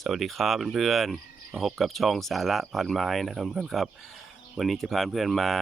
สวัสดีครับเพื่อนๆมาพบกับช่องสาระพันไม้นะครับเพื่อนครับ วันนี้จะพาเพื่อนมา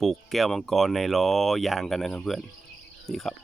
ปลูกแก้วมังกรในล้อยางกันนะครับเพื่อนนี่ครับ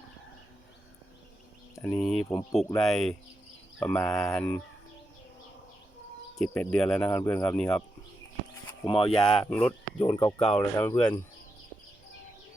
อันนี้ผมปลูกได้ประมาณเจ็ดแปดเดือนแล้วนะครับเพื่อนครับนี่ครับ ผมเอายางรถโยนเก่าๆนะครับเพื่อน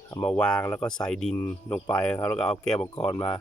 เอามาวางแล้วก็ใส่ดินลงไปนะครับแล้วก็เอาแก้วมังกรมา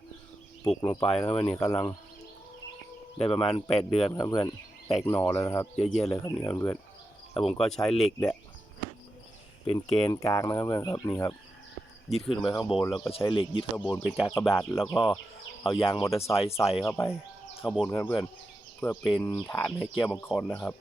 ปลูกลงไปนะครับวันนี้กำลัง ได้ประมาณ 8 เดือนครับเพื่อนแตกหน่อแล้วนะครับเยอะแยะเลยครับนี่ครับเพื่อนแล้วผมก็ใช้เหล็กเนี่ยเป็นเกณฑ์กลางนะครับเพื่อนครับนี่ครับยึดขึ้นไปข้างบนแล้วก็ใช้เหล็กยึดข้างบนเป็นกากระบาทแล้วก็เอายางมอเตอร์ไซค์ใส่เข้าไปข้างบนครับเพื่อนเพื่อเป็นฐานให้แก้วมังกรนะครับ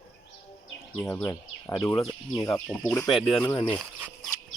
นี่ครับเพื่อนอ่าดูแล้วนี่ครับผมปลูกได้8เดือนนะเพื่อนนี่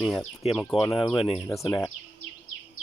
นี่ครับแก้วมังกรนะครับเพื่อนนี่ลักษณะ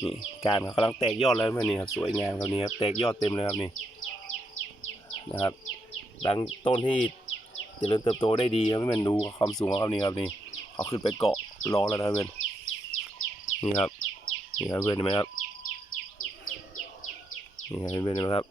นี่การเขากำลังแตกยอดแล้วเพื่อนนี่ครับสวยงามครับนี่ครับแตกยอดเต็มเลยครับนี่ นะครับดังต้นที่เจริญเติบโตได้ดีครับเพื่อนดูความสูงของเขานี่ครับนี่เขาขึ้นไปเกาะล้อแล้วนะเพื่อนนี่ครับนี่ครับเพื่อนเห็นไหมครับนี่ครับเพื่อนเห็นไหมครับ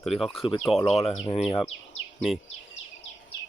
ตัวนี้เขาขึ้นไปเกาะล้อแล้วนี่ครับ นี่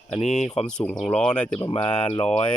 อันนี้ความสูงของล้อน่าจะประมาณร้อย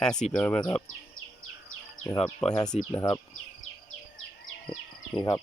ห้าสิบนะครับเพื่อนครับนี่ครับร้อยห้าสิบนะครับ นี่ครับ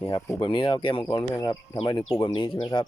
นี่ครับปลูกแบบนี้นะครับแก้วมังกรเพื่อนครับทำไมถึงปลูกแบบนี้ใช่ไหมครับ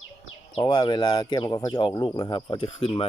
เพราะว่าเวลาแก้วมังกรเขาจะออกลูกนะครับ เขาจะขึ้นมา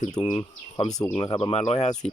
ถึงตรงความสูงนะครับ ประมาณร้อยห้าสิบ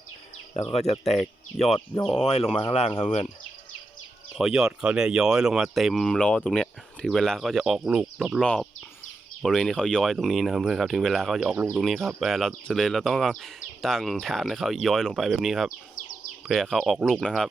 แล้วก็จะแตกยอดย้อยลงมาข้างล่างครับเพื่อนพอยอดเขาเนี่ยย้อยลงมาเต็มล้อตรงเนี้ย ถึงเวลาเขาจะออกลูกรอบๆบริเวณที่เขาย้อยตรงนี้นะครับเพื่อนครับ ถึงเวลาเขาจะออกลูกตรงนี้ครับเราเลยเราต้องตั้งฐานให้เขาย้อยลงไปแบบนี้ครับ เพื่อเขาออกลูกนะครับ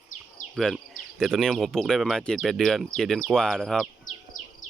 เพื่อน แต่ตัวนี้ผมปลูกได้ประมาณเจ็ดแปดเดือนเจ็ดเดือนกว่านะครับ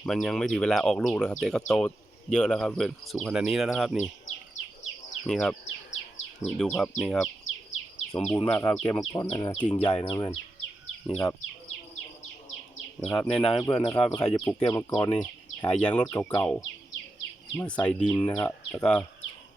มันยังไม่ถึงเวลาออกลูกนะครับ แต่ก็โตเยอะแล้วครับเพื่อนสูงขนาดนี้แล้วนะครับนี่ นี่ครับ นี่ดูครับนี่ครับ สมบูรณ์มากครับแก้วมังกรนะกิ่งใหญ่นะเพื่อนนี่ครับนะครับแนะนำให้เพื่อนนะครับใครจะปลูกแก้วมังกรนี่หายางรถเก่าๆมาใส่ดินนะครับ แล้วก็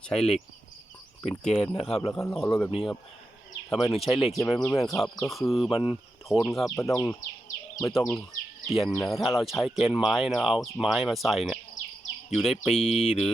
ใช้เหล็กเป็นเกณฑ์นะครับ แล้วก็ล้อรถแบบนี้ครับ ทำไมถึงใช้เหล็กใช่ไหมเพื่อนๆครับ ก็คือมันทนครับไม่ต้องไม่ต้องเปลี่ยนนะถ้าเราใช้เกณฑ์ไม้นะเอาไม้มาใส่เนี่ย อยู่ได้ปีหรือ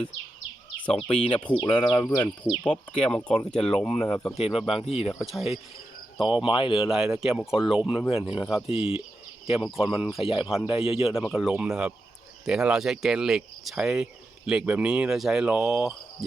สองปีเนี่ยผุแล้วนะครับเพื่อนผุปุ๊บแก้วมังกรก็จะล้มนะครับ สังเกตว่าบางที่เนี่ยเขาใช้ตอไม้หรืออะไรแล้วแก้วมังกรล้มนะเพื่อนเห็นไหมครับ ที่แก้วมังกรมันขยายพันธุ์ได้เยอะๆแล้วมันก็ล้มนะครับ แต่ถ้าเราใช้แกนเหล็กใช้เหล็กแบบนี้แล้วใช้ล้อ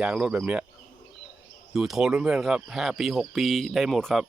ยางรถแบบเนี้ย อยู่ทนเพื่อนๆครับห้าปีหกปีได้หมดครับ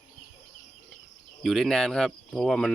อยู่ได้นานครับ เพราะว่ามัน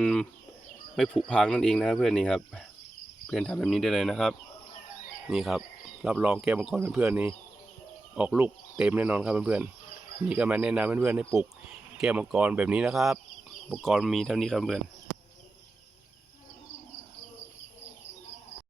ไม่ผุพังนั่นเองนะเพื่อนนี่ครับ เพื่อนทำแบบนี้ได้เลยนะครับ นี่ครับ รับรองแก้วมังกรเพื่อนๆนี่ออกลูกเต็มแน่นอนครับเพื่อนๆนี่ก็มาแนะนำเพื่อนๆให้ปลูกแก้วมังกรแบบนี้นะครับอุปกรณ์มีเท่านี้ครับเพื่อน